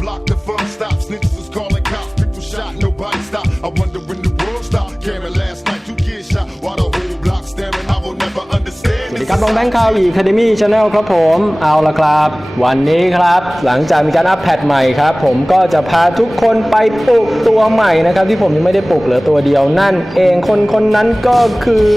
block, the fun stops. Niggas was calling cops, people shot, nobody stop. I wonder when the world stop. Came last night, two kids shot. Why the whole block staring? I will never understand. สวัสดีครับน้องแบงค์ข่าวอีคาเดมี่ชาแนลครับผม เอาละครับ วันนี้ครับ หลังจากมีการอัปแพทใหม่ครับ ผมก็จะพาทุกคนไปปลูกตัวใหม่นะครับ ที่ผมยังไม่ได้ปลูกเหลือตัวเดียวนั่นเองคนคนนั้นก็คือ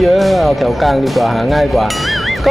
เยอะเอาแถวกลางดีกว่าหาง่ายกว่า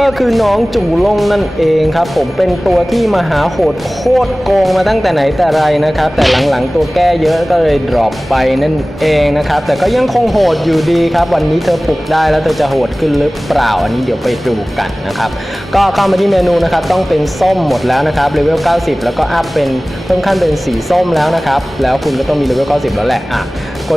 ก็คือน้องจู่ลงนั่นเองครับ ผมเป็นตัวที่มหาโหดโคตรโกงมาตั้งแต่ไหนแต่ไรนะครับ แต่หลังๆตัวแก้เยอะก็เลยดรอปไปนั่นเองนะครับ แต่ก็ยังคงโหดอยู่ดีครับ วันนี้เธอปลุกได้แล้วเธอจะโหดขึ้นหรือเปล่า อันนี้เดี๋ยวไปดูกันนะครับ ก็เข้ามาที่เมนูนะครับต้องเป็นส้มหมดแล้วนะครับเลเวล 90 แล้วก็อัพเป็นเพิ่มขั้นเป็นสีส้มแล้วนะครับ แล้วคุณก็ต้องมีเลเวล 90 แล้วแหละอะก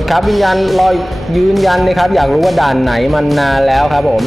ดครับวิญญาณรอยยืนยันนะครับ อยากรู้ว่าด่านไหนมันนานแล้วครับผม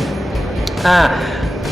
อ่า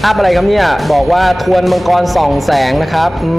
อัพอะไรครับเนี่ย บอกว่าทวนมังกรส่องแสงนะครับอื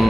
ม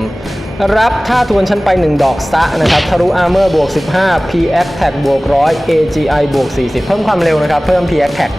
รับถ้าทวนชั้นไป 1 ดอกซะนะครับทะลุอาร์เมอร์บวก 15 P X Tag บวก100 AGI บวก 40 เพิ่มความเร็วนะครับ เพิ่ม P X Tag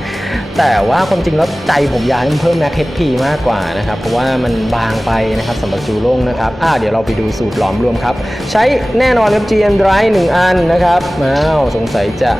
แต่ว่าความจริงแล้วใจผมอยากให้มันเพิ่ม Max HP มากกว่านะครับ เพราะว่ามันบางไปนะครับสำหรับจูโล่งนะครับ อ่าเดี๋ยวเราไปดูสูตรหลอมรวมครับ ใช้แน่นอนครับ GM Dry 1อันนะครับอ้าวสงสัยจะ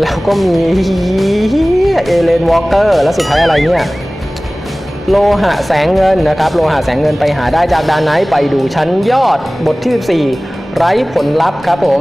แล้วก็มีเอเลนวอลเกอร์แล้วสุดท้ายอะไรเนี่ยโลหะแสงเงินนะครับ โลหะแสงเงินไปหาได้จากดานไนไปดูชั้นยอดบทที่ 14 ไร้ผลลัพธ์ครับผม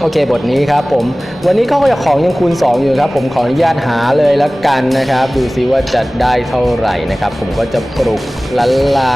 โอเค บทนี้ครับผม วันนี้เขาก็จะของยังคูณ 2 อยู่ครับ ผมขออนุญาตหาเลยละกันนะครับ ดูซิว่าจะได้เท่าไหร่นะครับ ผมก็จะปลุกลันลา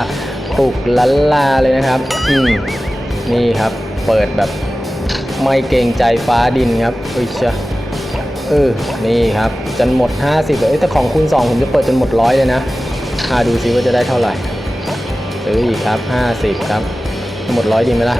ปลุกลันลาเลยนะครับ อืมนี่ครับ เปิดแบบไม่เกรงใจฟ้าดินครับเอ้ยเชะ เออ นี่ครับ จนหมด 50เลยเอ้ยแต่ของคูณ2ผมจะเปิดจนหมดร้อยเลยนะอ่าดูซิว่าจะได้เท่าไหร่ซื้ออีกครับ 50 ครับ หมดร้อยดีไหมล่ะ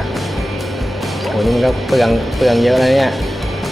โหนี่มันก็เปลืองเปลืองเยอะนะเนี่ย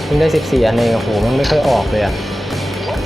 เพิ่งได้ 14 อันเองโอ้โหมันไม่ค่อยออกเลยอะ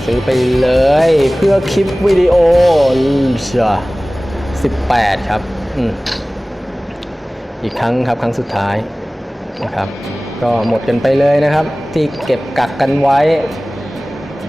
ซื้อไปเลยเพื่อคลิปวิดีโอเชีย18 ครับ อืมอีกครั้งครับครั้งสุดท้ายนะครับ ก็หมดกันไปเลยนะครับ ที่เก็บกักกันไว้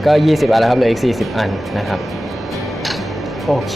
ก็ 20 อันแล้วครับเหลืออีก 40 อันนะครับ โอเค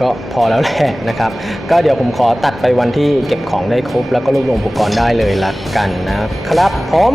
ก็พอแล้วแหละนะครับ ก็เดี๋ยวผมขอตัดไปวันที่เก็บของได้ครบ แล้วก็รวบรวมอุปกรณ์ได้เลยละกันนะครับผม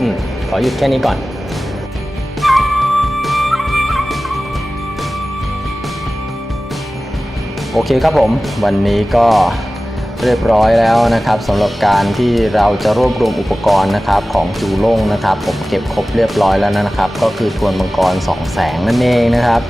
อมขอหยุดแค่นี้ก่อนโอเคครับผม วันนี้ก็ เรียบร้อยแล้วนะครับสำหรับการที่เราจะรวบรวมอุปกรณ์นะครับของจูโล่งนะครับ ผมเก็บครบเรียบร้อยแล้วนะครับ ก็คือทวนมังกร2แสงนั่นเองนะครับ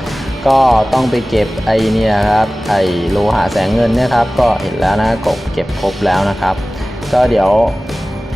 ก็ต้องไปเก็บไอเนี่ยครับไอโลหะแสงเงินเนี่ยครับก็เห็นแล้วนะกบเก็บครบแล้วนะครับ ก็เดี๋ยว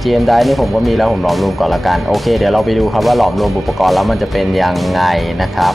GM ได้นี่ผมก็มีแล้วผมหลอมรวมก่อนละกันโอเคเดี๋ยวเราไปดูครับว่าหลอมรวมอุปกรณ์แล้วมันจะเป็นยังไงนะครับ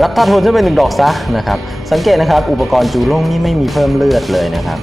รับท่าทนจะเป็นหนึ่งดอกซะนะครับสังเกตนะครับอุปกรณ์จูโล่งนี่ไม่มีเพิ่มเลือดเลยนะครับ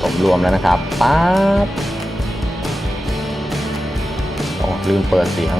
ผมรวมแล้วนะครับป๊าบโอ้ลืมเปิดเสียง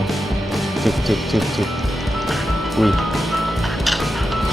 จึกจึกจึกจึกอุ้ย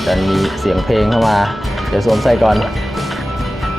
ดันมีเสียงเพลงเข้ามา เดี๋ยวสวมใส่ก่อน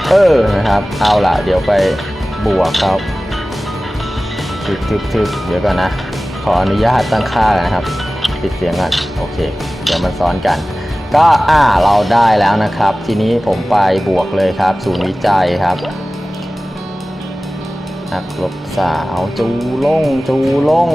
เออนะครับ เอาล่ะ เดี๋ยวไปบวกครับจึกจึกจึกเดี๋ยวก่อนนะ ขออนุญาตตั้งค่านนะครับ ปิดเสียงก่อน โอเค เดี๋ยวมันซ้อนกัน ก็อ่าเราได้แล้วนะครับ ทีนี้ผมไปบวกเลยครับ ศูนย์วิจัยครับนักรบสาวจูล่งจูล่ง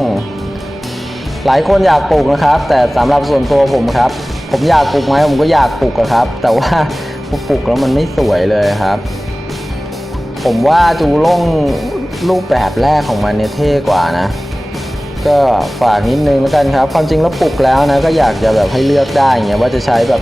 หลายคนอยากปลูกนะครับ แต่สำหรับส่วนตัวผมครับ ผมอยากปลูกไหมผมก็อยากปลูกครับ แต่ว่าปลูกแล้วมันไม่สวยเลยครับ ผมว่าจูล่งรูปแบบแรกของมันเนี่ยเท่กว่านะ ก็ฝากนิดนึงแล้วกันครับ ความจริงแล้วปลุกแล้วนะก็อยากจะแบบให้เลือกได้อย่างเงี้ยว่าจะใช้แบบ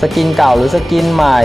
สกินเก่าหรือสกินใหม่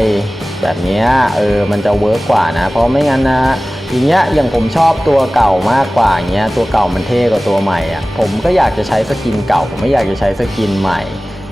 แบบนี้เออมันจะเวิร์กกว่านะ เพราะไม่งั้นนะอย่างเงี้ยอย่างผมชอบตัวเก่ามากกว่าอย่างเงี้ยตัวเก่ามันเท่กว่าตัวใหม่อะผมก็อยากจะใช้สกินเก่าผมไม่อยากจะใช้สกินใหม่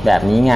แบบนี้ไง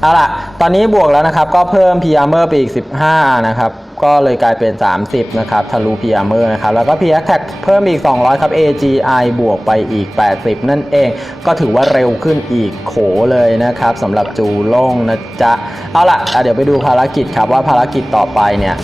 เอาล่ะ ตอนนี้บวกแล้วนะครับ ก็เพิ่ม p ีอาร์เมอร์ไปอีก 15นะครับ ก็เลยกลายเป็น 30 นะครับทะลุ p ีอาร์เมอร์นะครับ แล้วก็ p ีแอคแท็กเพิ่มอีก 200 ครับ AGI บวกไปอีก 80 นั่นเอง ก็ถือว่าเร็วขึ้นอีกโขเลยนะครับสำหรับจูโล่งนะจ๊ะ เอาละ่ะเดี๋ยวไปดูภารกิจครับว่าภารกิจต่อไปเนี่ย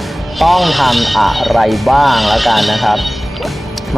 ต้องทำอะไรบ้างแล้วกันนะครับ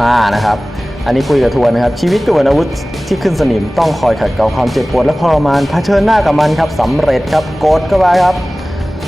มานะครับอันนี้คุยกับทวนนะครับชีวิตกับอาวุธที่ขึ้นสนิมต้องคอยขัดเกลาความเจ็บปวดและทรมานเผชิญหน้ากับมันครับสำเร็จครับกดเข้าไปครับ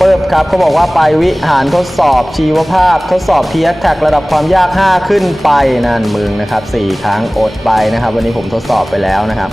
ปึ๊บครับเขาบอกว่าไปวิหารทดสอบชีวภาพ ทดสอบ p x t a g ระดับความยาก 5 ขึ้นไปนั่นมึงนะครับ 4 ครั้งอดไปนะครับ วันนี้ผมทดสอบไปแล้วนะครับ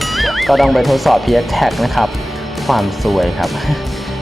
ก็ต้องไปทดสอบ p x t a g นะครับ ความสวยครับ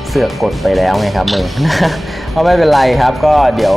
เสือกกดไปแล้วไงครับมึงก็ไม่เป็นไรครับ ก็เดี๋ยว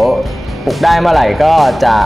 ปลุกได้เมื่อไหร่ก็จะ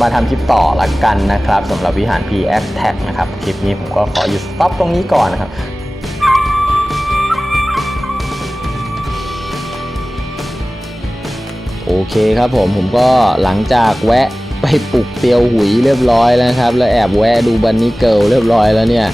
มาทำคลิปต่อละกันนะครับสำหรับวิหาร p x Tag นะครับ คลิปนี้ผมก็ขอหยุดสต็อปตรงนี้ก่อนนะครับ โอเคครับผมผมก็หลังจากแวะไปปลุกเตียวหุยเรียบร้อยแล้วครับ แล้วแอบแวะดูบันนี่เกิลเรียบร้อยแล้วเนี่ย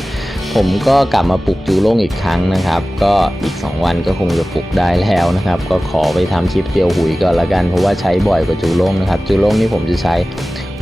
ผมก็กลับมาปลุกจูโล่งอีกครั้งนะครับ ก็อีก 2 วันก็คงจะปลุกได้แล้วนะครับ ก็ขอไปทำคลิปเตียวหุยก่อนละกัน เพราะว่าใช้บ่อยกว่าจูโล่งนะครับ จูโล่งนี่ผมจะใช้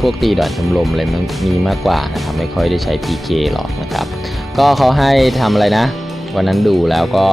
พวกตีดอนชมรมอะไรมีมากกว่านะครับ ไม่ค่อยได้ใช้ PK หรอกนะครับ ก็เขาให้ทำอะไรนะ วันนั้นดูแล้วก็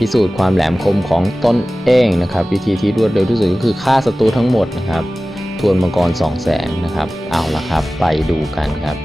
พิสูจน์ความแหลมคมของต้นเองนะครับ วิธีที่รวดเร็วที่สุดก็คือฆ่าศัตรูทั้งหมดนะครับ ทวนมังกร2 0 0แสนนะครับ เอาละครับ ไปดูกันครับ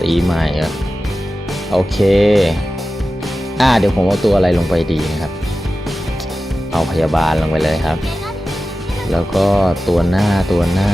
ตีใหม่ครับโอเค อ่า เดี๋ยวผมเอาตัวอะไรลงไปดีนะครับ เอาพยาบาลลงไปเลยครับ แล้วก็ตัวหน้าตัวหน้า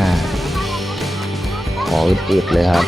ขออึดๆเลยครับ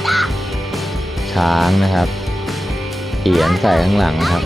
ช้างนะครับ เอียนใส่ข้างหลังนะครับ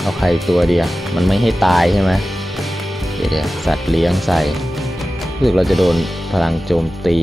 เอาใครตัวเดียวมันไม่ให้ตายใช่ไหมเดี๋ยวเดี๋ยวสัตว์เลี้ยงใส่รู้สึกเราจะโดนพลังโจมตี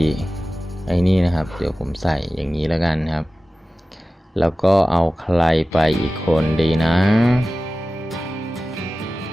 ไอ้นี่นะครับ เดี๋ยวผมใส่อย่างนี้แล้วกันครับ แล้วก็เอาใครไปอีกคนดีนะ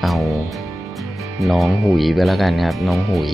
เอาน้องหุยไปแล้วกันครับ น้องหุย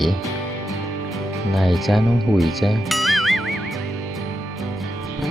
ไหนจ้าน้องหุยจ้า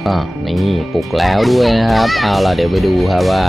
อ่านี่ปลุกแล้วด้วยนะครับ เอาล่ะเดี๋ยวไปดูครับว่า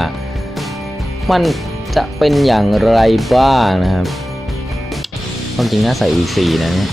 มันจะเป็นอย่างไรบ้างนะครับความจริงน่าใส่ V4 นะเนี่ย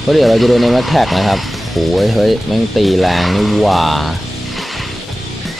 เพราะเดี๋ยวเราจะโดนในแม็กแท็กนะครับโอ้ยเฮ้ยแม่งตีแรงนี่หว่า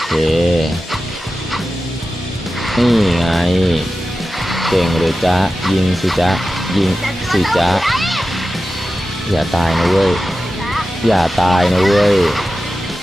เคนี่ไง เก่งหรือจ๊ะ ยิงสิจ๊ะ ยิงสิจ๊ะ อย่าตายนะเว้ย อย่าตายนะเว้ย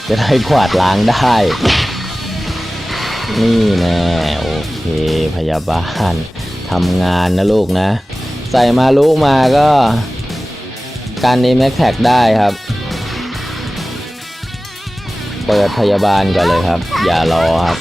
จะได้กวาดล้างได้ นี่แน่โอเคพยาบาลทำงานนะลูกนะ ใส่มาลูกมาก็ การนี้แม็กแท็กได้ครับ เปิดพยาบาลกันเลยครับ อย่ารอครับ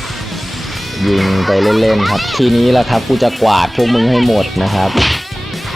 ยิงไปเล่นๆครับ ทีนี้แหละครับกูจะกวาดพวกมึงให้หมดนะครับ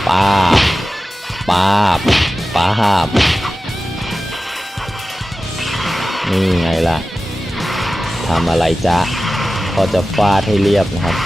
ป้าบป้าบป้าบ นี่ไงล่ะทำอะไรจ๊ะก็จะฟาดให้เรียบนะครับ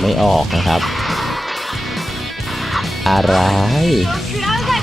ไม่ออกนะครับ อะไร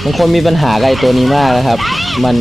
บางคนมีปัญหากับไอตัวนี้มากนะครับ มัน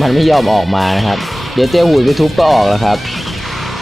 มันไม่ยอมออกมานะครับ เดี๋ยวเตี้ยหุยไปทุบก็ออกแล้วครับ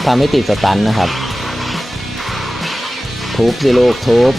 ทำให้ติดสตันนะครับ ทุบสิลูกทุบ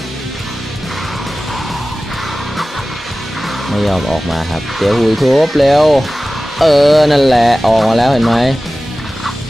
ไม่ยอมออกมาครับ เดี๋ยวหุยทุบเร็ว เออ นั่นแหละ ออกมาแล้วเห็นไหม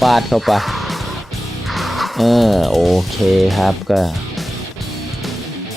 ฟาดเข้าไป เออ โอเคครับก็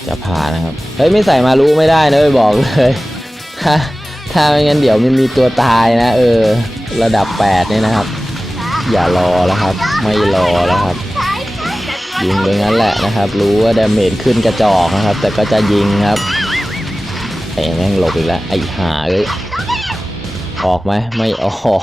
จะผ่านนะครับ เฮ้ย ไม่ใส่มารู้ไม่ได้นะไปบอกเลยถ้าถ้าไม่งั้นเดี๋ยวมันมีตัวตายนะ เออ ระดับ8เนี่ยนะครับ อย่ารอแล้วครับ ไม่รอแล้วครับ ยิงไปงั้นแหละนะครับ รู้ว่าดาเมจขึ้นกระจอกนะครับ แต่ก็จะยิงครับไอ้แม่งหลบอีกแล้วไอ้หาเอ้ย ออกไหมไม่ออก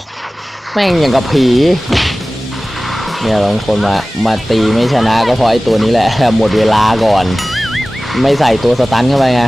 แม่งอย่างกับผี เนี่ยบางคนมา มาตีไม่ชนะก็เพราะไอ้ตัวนี้แหละ หมดเวลาก่อน ไม่ใส่ตัวสตันเข้าไปไง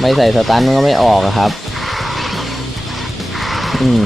ไม่ใส่สตันมันก็ไม่ออกครับ อืม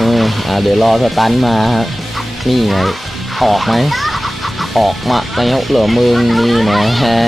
อืมอ่าเดี๋ยวรอสตันมาฮะนี่ไง ออกไหม ออกมาแล้วเหรอมึงนี่นะฮะ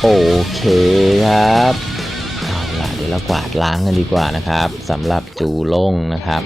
โอเคครับ เดี๋ยวเรากวาดล้างกันดีกว่านะครับสำหรับจูลงนะครับ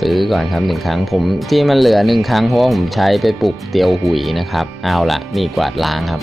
ซื้อก่อนครับหนึ่งครั้งผมที่มันเหลือหนึ่งครั้งเพราะว่าผมใช้ไปปลูกเตียวหุยนะครับ เอาละนี่กวาดล้างครับ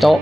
โจ๊ะ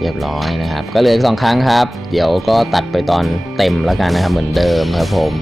เรียบร้อยนะครับ ก็เหลืออีกสองครั้งครับ เดี๋ยวก็ตัดไปตอนเต็มแล้วกันนะครับเหมือนเดิมครับผม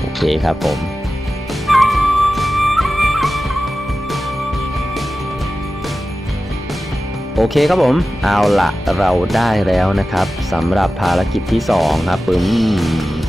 โอเคครับผม โอเคครับผมเอาละเราได้แล้วนะครับสำหรับภารกิจที่ 2 ครับปึ้ม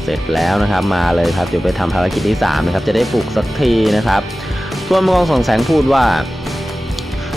เสร็จแล้วนะครับมาเลยครับเดี๋ยวไปทำภารกิจที่ 3 นะครับ จะได้ปลุกสักทีนะครับทวนมังกรสองแสงพูดว่า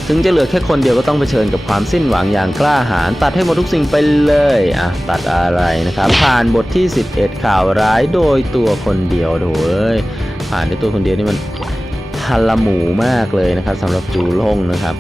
ถึงจะเหลือแค่คนเดียวก็ต้องเผชิญกับความสิ้นหวังอย่างกล้าหาญตัดให้หมดทุกสิ่งไปเลยอะตัดอะไรนะครับ ผ่านบทที่ 11 ข่าวร้ายโดยตัวคนเดียวโถเอ้ยผ่านด้วยตัวคนเดียวนี่มันทันละหมูมากเลยนะครับสำหรับจูล่งนะครับ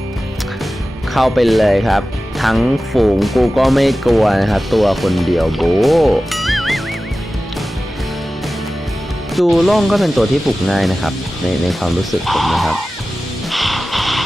เข้าไปเลยครับ ทั้งฝูงกูก็ไม่กลัวนะครับ ตัวคนเดียวโบจูล่งก็เป็นตัวที่ปลุกง่ายนะครับ ในในความรู้สึกผมนะครับ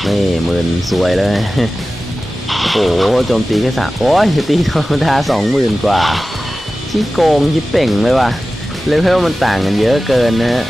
นี่หมื่นสวยเลยโอ้โหโจมตีแค่สามโอ้ยตีธรรมดาสองหมื่นกว่า ที่โกงยิบเป่งเลยว่ะเลเวลมันต่างกันเยอะเกินนะฮะ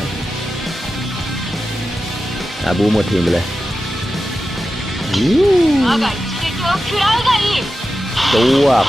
อาบูหมดทีมไปเลย 我が一撃を食らうがいい จวก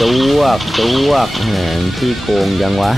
จวกจวกแหมขี้โกงยังวะ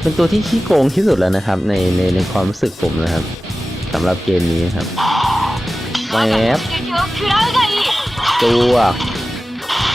เป็นตัวที่ขี้โกงที่สุดแล้วนะครับ ในในในความรู้สึกผมนะครับสำหรับเกมนี้นะครับแหว 我が บ 一撃を食らうがいい จวก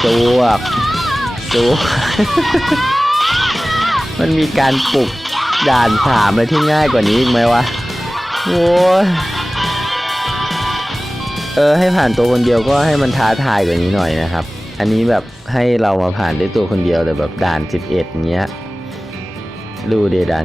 จวกจวก มันมีการปลุกด่านสามอะไรที่ง่ายกว่านี้อีกไหมวะ โว้ย เออให้ผ่านตัวคนเดียวก็ให้มันท้าทายกว่านี้หน่อยนะครับ อันนี้แบบให้เรามาผ่านด้วยตัวคนเดียวแต่แบบด่าน 11 เงี้ยดูเดด่าน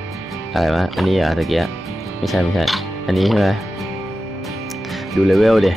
11 อะไรวะอันนี้เหรอตะเกียไม่ใช่ไม่ใช่ อันนี้ใช่ไหมดูเลเวลเด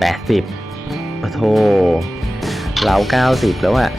แปดสิบปะโทเราเก้าสิบแล้วอะ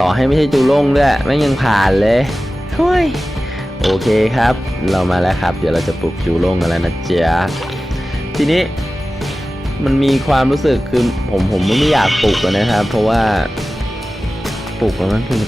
ต่อให้ไม่ใช่จูล่งด้วยแม่งยังผ่านเลยเฮ้ยโอเคครับ เรามาแล้วครับ เดี๋ยวเราจะปลุกจูล่งกันแล้วนะเจ๊ะทีนี้ มันมีความรู้สึกคือผมผมไม่อยากปลุกนะครับ เพราะว่าปลุกแล้วมันคือ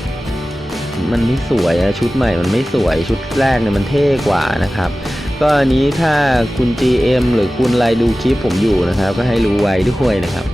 มันไม่สวยอะชุดใหม่มันไม่สวยชุดแรกเนี่ยมันเท่กว่านะครับ ก็อันนี้ถ้าคุณ GM หรือคุณไรดูคลิปผมอยู่นะครับ ก็ให้รู้ไว้ด้วยนะครับ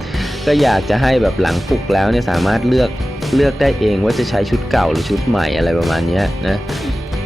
ก็อยากจะให้แบบหลังปลุกแล้วเนี่ยสามารถเลือกเลือกได้เองว่าจะใช้ชุดเก่าหรือชุดใหม่อะไรประมาณนี้นะ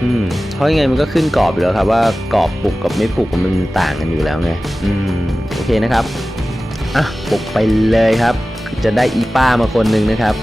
อืมเพราะยังไงมันก็ขึ้นกรอบอยู่แล้วครับว่ากรอบปลุกกับไม่ปลุกมันต่างกันอยู่แล้วไง อืม โอเคนะครับ อะปลุกไปเลยครับ จะได้อีป้ามาคนหนึ่งนะครับ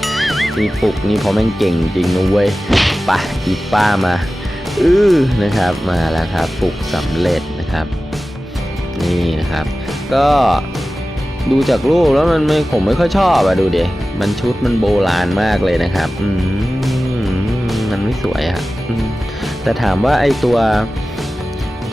นี่ปลุกนี่พอแม่งเก่งจริงนะเว้ยไปอีป้ามาอือนะครับมาแล้วครับปลุกสำเร็จนะครับ นี่นะครับ ก็ดูจากรูปแล้วมันไม่ผมไม่ค่อยชอบอะดูเดมันชุดมันโบราณมากเลยนะครับ อืมันไม่สวยอะแต่ถามว่าไอตัว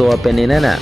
ตัวเป็นในนั่นอะ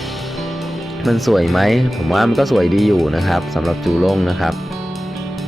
มันสวยไหม ผมว่ามันก็สวยดีอยู่นะครับสำหรับจูล่งนะครับ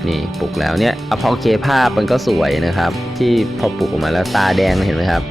นี่ปลุกแล้วเนี่ยอพอเคภาพมันก็สวยนะครับ ที่พอปลุกออกมาแล้วตาแดงเห็นไหมครับ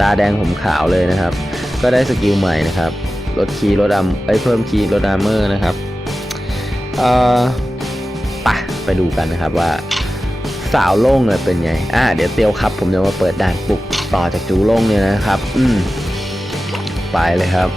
ตาแดงผมขาวเลยนะครับ ก็ได้สกิลใหม่นะครับลดคีย์ลดดำไอ้ยเพิ่มคีย์ลดดามเมอร์นะครับเอ่อไปไปดูกันนะครับว่าสาวโล่งเนี่ยเป็นไง อ่า เดี๋ยวเตียวครับ ผมจะมาเปิดด่านปลุกต่อจากจูโล่งเนี่ยนะครับ อืม ไปเลยครับ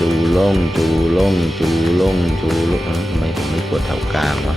จูล่งจูล่งจูล่งจูล่งทำไมผมไม่กดแถวกลางวะ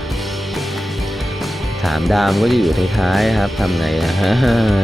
สามดาวก็จะอยู่ท้ายๆครับทำไงนะ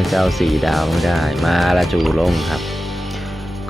เจ้าสี่ดาวไม่ได้มาละจูล่งครับ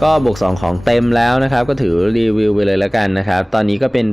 ก็บวก2ของเต็มแล้วนะครับ ก็ถือรีวิวไปเลยแล้วกันนะครับ ตอนนี้ก็เป็น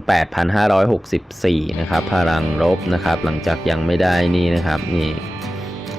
8,564 นะครับ พลังรบนะครับ หลังจากยังไม่ได้นี่นะครับ นี่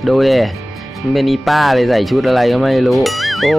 ดูเลยมันเป็นอีป้าเลยใส่ชุดอะไรก็ไม่รู้ โอ้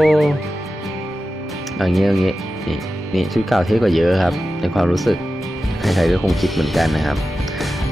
อย่างเงี้ยอย่างเงี้ยนี่ นี่ชุดเก่าเท่กว่าเยอะครับ ในความรู้สึกใครๆก็คงคิดเหมือนกันนะครับ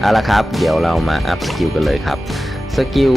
เอาละครับ เดี๋ยวเรามาอัพสกิลกันเลยครับสกิล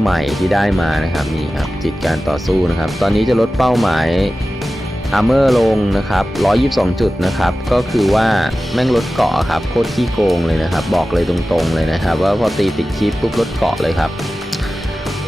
ใหม่ที่ได้มานะครับนี่ครับจิตการต่อสู้นะครับ ตอนนี้จะลดเป้าหมายอาร์เมอร์ลงนะครับ 122 จุดนะครับ ก็คือว่าแม่งลดเกาะครับโคตรขี้โกงเลยนะครับ บอกเลยตรงๆเลยนะครับ ว่าพอตีติดคีปปุ๊บลดเกาะเลยครับ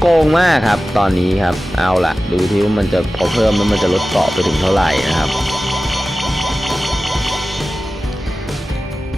โกงมากครับ ตอนนี้ครับ เอาละดูที่ว่ามันจะพอเพิ่มแล้วมันจะลดเกาะไปถึงเท่าไหร่นะครับ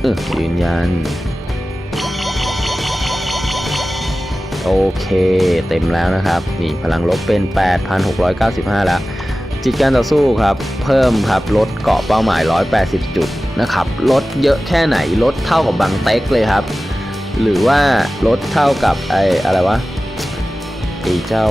ออยืนยัน โอเคเต็มแล้วนะครับ นี่พลังลบเป็น 8,695 แล้ว จิตการต่อสู้ครับ เพิ่มครับ ลดเกาะเป้าหมาย 180 จุดนะครับ ลดเยอะแค่ไหน ลดเท่ากับบางเต็กเลยครับ หรือว่าลดเท่ากับไออะไรวะไอเจ้า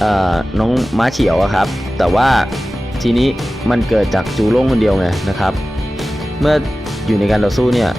เอ่อน้องม้าเฉียวอะครับ แต่ว่าทีนี้มันเกิดจากจูโล่งคนเดียวไงนะครับ เมื่อ อยู่ในการต่อสู้เนี่ย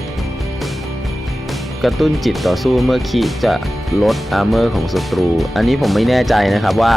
กระตุ้นจิตต่อสู้เมื่อคีจะลดอาร์เมอร์ของศัตรู อันนี้ผมไม่แน่ใจนะครับว่า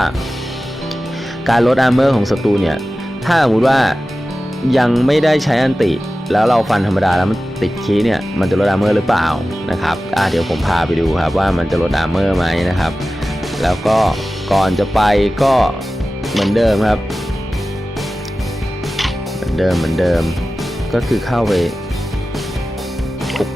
การลดอาร์เมอร์ของศัตรูเนี่ย ถ้าสมมติว่ายังไม่ได้ใช้อันติ แล้วเราฟันธรรมดาแล้วมันติดคีเนี่ย มันจะลดอาร์เมอร์หรือเปล่านะครับอ่าเดี๋ยวผมพาไปดูครับว่ามันจะลดอาร์เมอร์ไหมนะครับ แล้วก็ก่อนจะไปก็เหมือนเดิมครับ เหมือนเดิมเหมือนเดิม ก็คือเข้าไป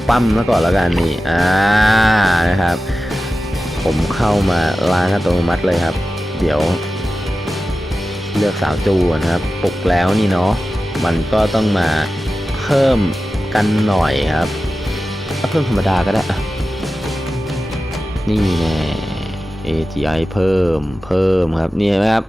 ปั้มแล้วก่อนแล้วกันนี่ อ่า นะครับ ผมเข้ามาล้างอัตโนมัติเลยครับ เดี๋ยว เลือกสาวจูนะครับ ปลุกแล้วนี่เนาะ มันก็ต้องมาเพิ่มกันหน่อยครับเพิ่มธรรมดาก็ได้ นี่แน่ AGI เพิ่ม เพิ่มครับ นี่นไหมครับ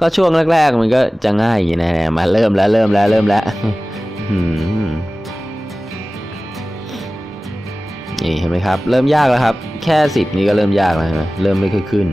ก็ช่วงแรก ๆ มันก็จะง่ายอย่างนี้นะ มาเริ่มแล้ว เริ่มแล้ว เริ่มแล้ว นี่เห็นไหมครับ เริ่มยากแล้วครับ แค่สิบนี้ก็เริ่มยากแล้วใช่ไหมเริ่มไม่ค่อยขึ้น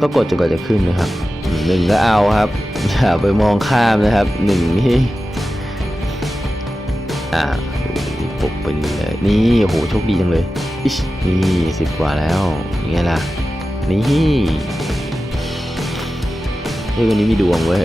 ก็กดจนกว่าจะขึ้นนะครับหนึ่งก็เอาครับอย่าไปมองข้ามนะครับหนึ่งนี่อ่าดูปลุกไปเลยนี่โหโชคดีจังเลยนี่สิบกว่าแล้วยังไงล่ะนี่เฮ้ยวันนี้มีดวงเว้ย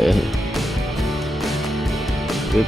อึ๊บ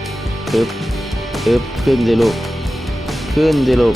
อึ๊บ อึ๊บขึ้นสิลูก ขึ้นสิลูก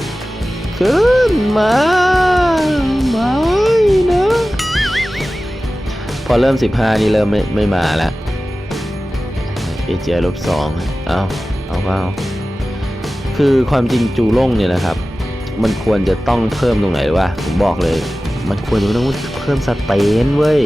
ขึ้นมาไม่นะ พอเริ่ม 15 นี่เริ่มไม่ไม่มาล้วเอเจลบสองเอาเอาก็เอาคือความจริงจูล่งเนี่ยนะครับ มันควรจะต้องเพิ่มตรงไหนวะผมบอกเลย มันควรจะต้องเพิ่มสเตนเว้ย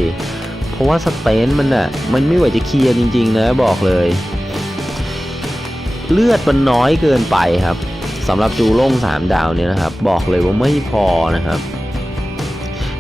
เพราะว่าสเตนมันอะมันไม่ไหวจะเคลียร์จริง ๆ นะบอกเลย เลือดมันน้อยเกินไปครับสำหรับจูโล่ง3 ดาวเนี่ยนะครับ บอกเลยว่าไม่พอนะครับ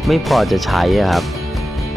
ไม่พอจะใช้ครับ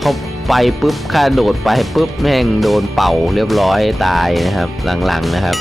พอไปปุ๊บค่าโดดไปปุ๊บแม่งโดนเป่าเรียบร้อยตายนะครับ หลังๆนะครับ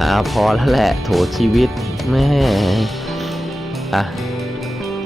อ่าพอแล้วแหละโถชีวิตแม่อะ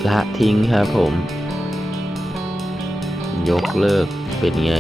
ละทิ้งครับผม ยกเลิกเป็นไง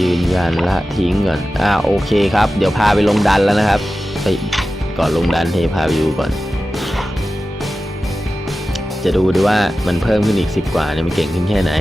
ยืนยันละทิ้งก่อน อ่าโอเคครับ เดี๋ยวพาไปลงดันแล้วนะครับไปก่อนลงดันเทพาไปดูก่อน จะดูดูว่ามันเพิ่มขึ้นอีก 10 กว่าเนี่ยมันเก่งขึ้นแค่ไหน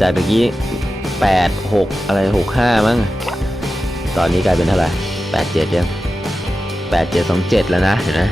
จากตะกี้ 8 6 อะไร 65 มั้ง ตอนนี้กลายเป็นเท่าไหร่8 7ยัง8 7 2 7 แล้วนะเห็นไหม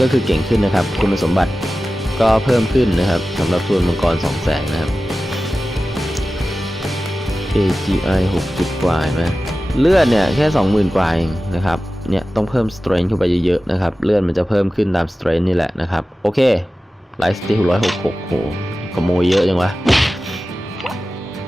ก็คือเก่งขึ้นนะครับ คุณสมบัติก็เพิ่มขึ้นนะครับสำหรับส่วนมังกร2แสงนะครับ AGI 60 กว่าเห็นไหมเลือดเนี่ยแค่ 20,000 กว่าเองนะครับเนี่ยต้องเพิ่ม strength เข้าไปเยอะๆนะครับ เลือดมันจะเพิ่มขึ้นตาม strength นี่แหละนะครับ โอเคไลฟ์สติล166โหขโมยเยอะจังวะ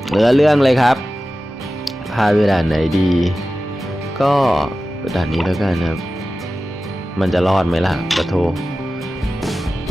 เหลือเรื่องเลยครับ พาไปด่านไหนดี ก็ด่านนี้แล้วกันนะครับ มันจะรอดไหมล่ะกระโท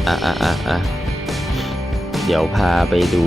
อะอะอะอะเดี๋ยวพาไปดู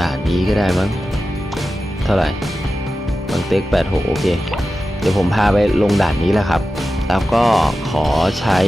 ด่านนี้ก็ได้มั้ง เท่าไหร่บางเต็ก86 โอเค เดี๋ยวผมพาไปลงด่านนี้แหละครับ แล้วก็ขอใช้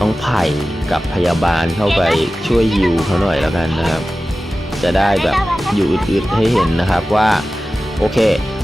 ต้องไผ่กับพยาบาลเข้าไปช่วยฮิวเขาหน่อยแล้วกันนะครับ จะได้แบบอยู่อึดๆให้เห็นนะครับว่าโอเค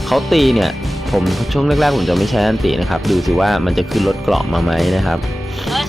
เขาตีเนี่ย ผมช่วงแรกๆผมจะไม่ใช้อันตินะครับ ดูสิว่ามันจะขึ้นลดเกราะมาไหมนะครับ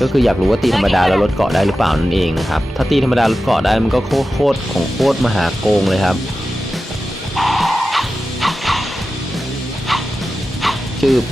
ก็คืออยากรู้ว่าตีธรรมดาแล้วลดเกาะได้หรือเปล่านั่นเองนะครับ ถ้าตีธรรมดาลดเกาะได้มันก็โคตรโคตรของโคตรมหาโกงเลยครับชืบ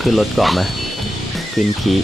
ขึ้นลดเกาะไหมขึ้นคี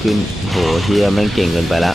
ขึ้นโหเฮียแม่งเก่งเกินไปแล้ว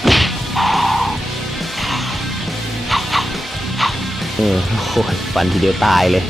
เออโอ้ยฟันทีเดียวตายเลย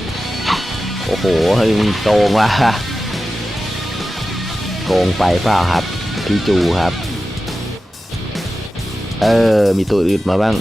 โอ้โหเฮ้ยมึงโกงว่ะ โกงไปเปล่าครับ พี่จูครับ เออ มีตัวอื่นมาบ้าง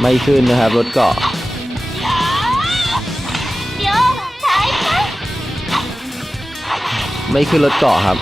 ไม่ขึ้นนะครับ รถเกาะไม่ขึ้นรถเกาะครับ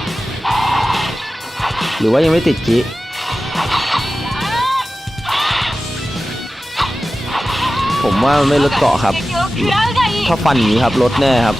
หรือว่ายังไม่ติดกี้ ผมว่ามันไม่ลดเกาะครับ ถ้าฟันนี้ครับลดแน่ครับ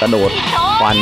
กระโดดฟัน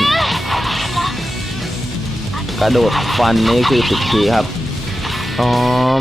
กระโดดฟันนี่คือติดคีครับ อ๋อ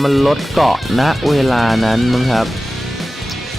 มันลดเกาะณเวลานั้นมั้งครับ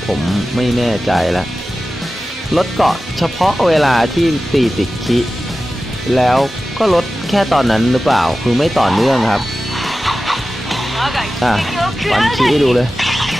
ผมไม่แน่ใจละลดเกาะเฉพาะเวลาที่ตีติดคีแล้วก็ลดแค่ตอนนั้นหรือเปล่า คือไม่ต่อเนื่องครับ อะฟันคีดูเลย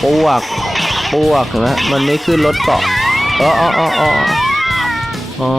ปวกปวกเห็นไหมมันไม่ขึ้นรถเกาะอ๋ออ๋ออ๋ออ๋ออ๋อ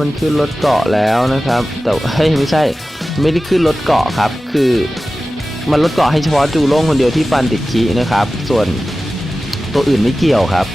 มันขึ้นรถเกาะแล้วนะครับ แต่เฮ้ยไม่ใช่ ไม่ได้ขึ้นรถเกาะครับ คือมันลดเกาะให้เฉพาะจูโล่งคนเดียวที่ฟันติดคีนะครับ ส่วนตัวอื่นไม่เกี่ยวครับ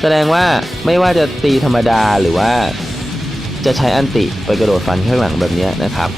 แสดงว่าไม่ว่าจะตีธรรมดาหรือว่า จะใช้อันติไปกระโดดฟันข้างหลังแบบนี้นะครับ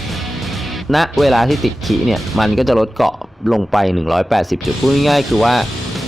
ณเวลาที่ติดขีเนี่ยมันก็จะลดเกาะลงไป 180 จุดพูดง่ายๆคือว่า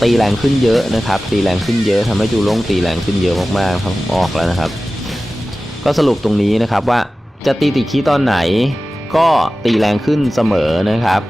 ตีแรงขึ้นเยอะนะครับ ตีแรงขึ้นเยอะทำให้จูโล่งตีแรงขึ้นเยอะมากๆครับผมออกแล้วนะครับ ก็สรุปตรงนี้นะครับว่าจะตีติดขี้ตอนไหน ก็ตีแรงขึ้นเสมอนะครับ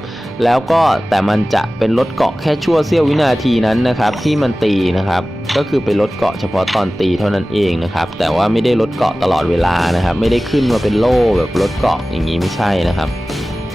แล้วก็แต่มันจะเป็นลดเกาะแค่ชั่วเสี้ยววินาทีนั้นนะครับ ที่มันตีนะครับ ก็คือไปลดเกาะเฉพาะตอนตีเท่านั้นเองนะครับ แต่ว่าไม่ได้ลดเกาะตลอดเวลานะครับ ไม่ได้ขึ้นมาเป็นโล่แบบลดเกาะอย่างนี้ไม่ใช่นะครับ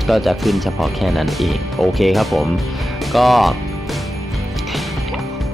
ก็จะขึ้นเฉพาะแค่นั้นเองโอเคครับผม ก็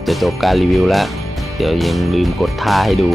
จะจบการรีวิวแล้ว เดี๋ยวยังลืมกดท่าให้ดู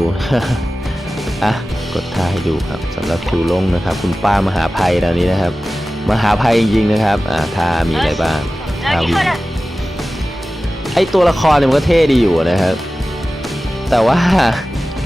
อะกดท่าให้ดูครับสำหรับคิวลงนะครับ คุณป้ามหาภัยตอนนี้นะครับ มหาภัยจริงๆนะครับอ่าท่ามีอะไรบ้างท่าวีไอตัวละครเนี่ยมันก็เท่ดีอยู่นะครับ แต่ว่า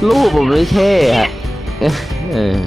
รูปผมไม่เท่ฮะเออ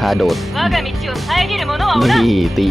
ท่าโดดนี่ตี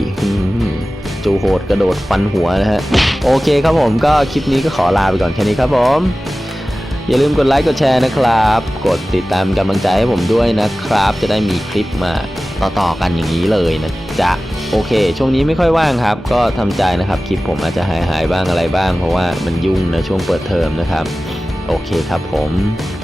จูโหดกระโดดฟันหัวนะฮะ โอเคครับผมก็คลิปนี้ก็ขอลาไปก่อนแค่นี้ครับผม อย่าลืมกดไลค์กดแชร์นะครับ กดติดตามกำลังใจให้ผมด้วยนะครับ จะได้มีคลิปมาต่อๆกันอย่างนี้เลยนะจ๊ะโอเค ช่วงนี้ไม่ค่อยว่างครับ ก็ทำใจนะครับ คลิปผมอาจจะหายหายๆบ้างอะไรบ้าง เพราะว่ามันยุ่งนะช่วงเปิดเทอมนะครับ โอเคครับผม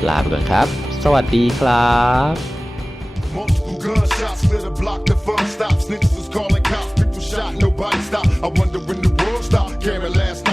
ลาไปก่อนครับ สวัสดีครับ Multiple gunshots lit a block, the fun stops. Niggas was calling cops, shot, nobody stop. I wonder when the world stopped. Cameron last night,